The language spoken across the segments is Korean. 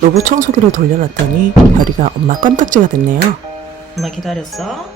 로봇 청소기를 돌려놨더니 별이가 엄마 껌딱지가 됐네요. 엄마 기다렸어?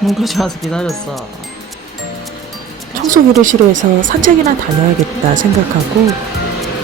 눈까지 와서 기다렸어. 청소기를 싫어해서 산책이나 다녀야겠다 생각하고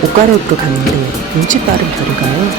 옷 갈아입고 갔는데 눈치 빠른 별이가요.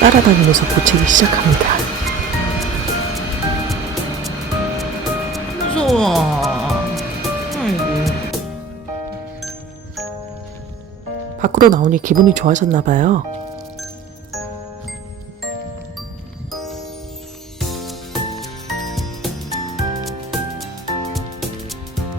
따라다니면서 고치기 시작합니다. 아이고. 밖으로 나오니 기분이 좋아졌나 봐요.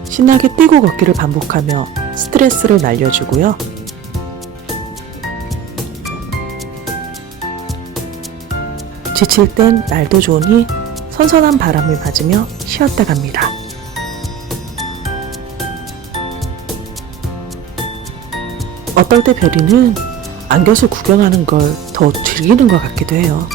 신나게 뛰고 걷기를 반복하며 스트레스를 날려주고요. 지칠 땐 날도 좋으니 선선한 바람을 맞으며 쉬었다 갑니다. 어떨 때 별이는 안겨서 구경하는 걸 더 즐기는 것 같기도 해요.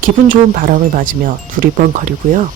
기분 좋은 바람을 맞으며 두리번거리고요.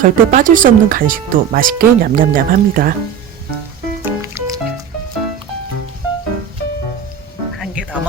절대 빠질 수 없는 간식도 맛있게 냠냠냠 합니다.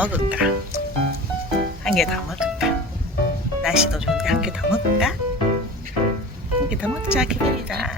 먹을까? 한 개 더 먹을까? 날씨도 좋은데 한 개 더 먹을까? 한 개 더 먹자 기분이다.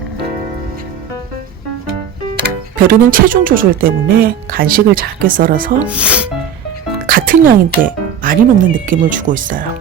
별이는 체중 조절 때문에 간식을 작게 썰어서 같은 양인데 많이 먹는 느낌을 주고 있어요.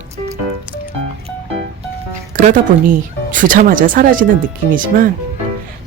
그러다 보니 주자마자 사라지는 느낌이지만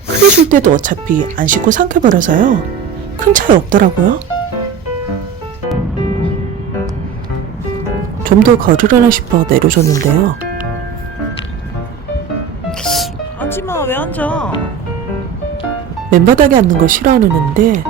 크게 줄 때도 어차피 안 씻고 삼켜버려서요. 큰 차이 없더라고요. 좀 더 걸으려나 싶어 내려줬는데요. 앉지마 왜 앉아? 맨바닥에 앉는 걸 싫어하는 애인데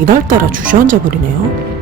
이날따라 주저앉아 버리네요.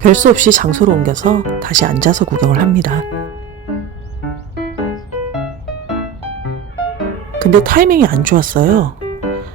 별 수 없이 장소로 옮겨서 다시 앉아서 구경을 합니다. 근데 타이밍이 안 좋았어요.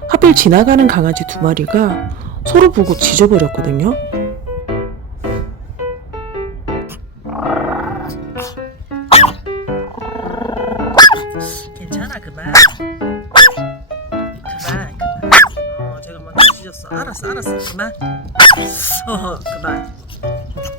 하필 지나가는 강아지 두 마리가 서로 보고 짖어버렸거든요. 그만. 그만 그만. 어 제가 먼저 찢었어. 알았어 알았어 그만. 어 그만.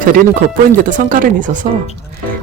별이는 겉보인데도 성깔은 있어서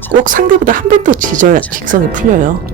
꼭 상대보다 한번더 짖어야 직성이 풀려요.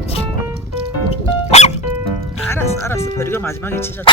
알았어 알았어 별이가 마지막에 찢었어.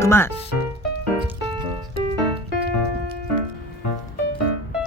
그만.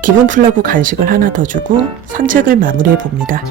기분 풀라고 간식을 하나 더 주고 산책을 마무리해 봅니다.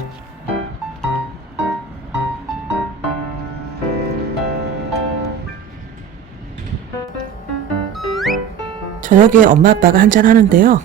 저녁에 엄마 아빠가 한잔 하는데요.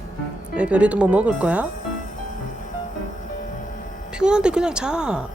왜 별이도 뭐 먹을 거야? 피곤한데 그냥 자.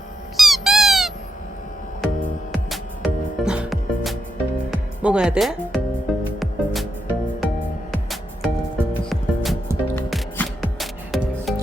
먹어야 돼?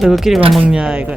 너희끼리만 먹냐 이거야.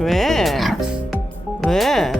왜? 왜?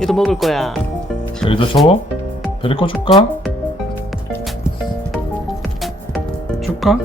얘도 먹을 거야. 별이도 줘? 별이 거 줄까? 줄까?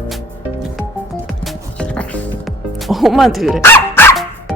엄마한테 그래.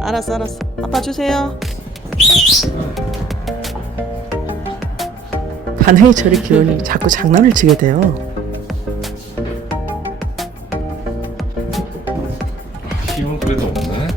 알았어, 알았어. 아빠 주세요. 반응이 저리 기운이 자꾸 장난을 치게 돼요. 힘은 그래도 없네.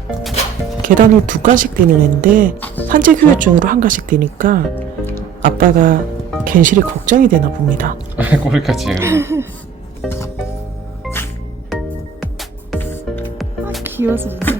계단을 두 칸씩 뛰는 애인데 산책 후유증으로 한 칸씩 뛰니까 아빠가 괜시리 걱정이 되나 봅니다. 꼬리까지. 귀여워서 진짜.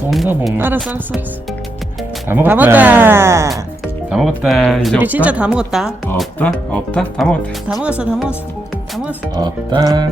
또 혼자 먹네. 알았어, 알았어, 알았어. 다다 먹었다. 먹었다. 다 먹었다. 이제 우리 없다. 진짜 다 먹었다. 없다. 없다. 다 먹었다. 다 먹었어, 다 먹었어. 다 먹었어. 없다.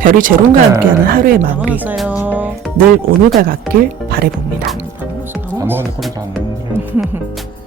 별이 제론과 함께하는 하루의 다 마무리 먹었어요. 늘 오늘과 같길 바래봅니다. 다 먹었어, 다 다 먹었어. 먹었는데 꼬리가 안 흔들어.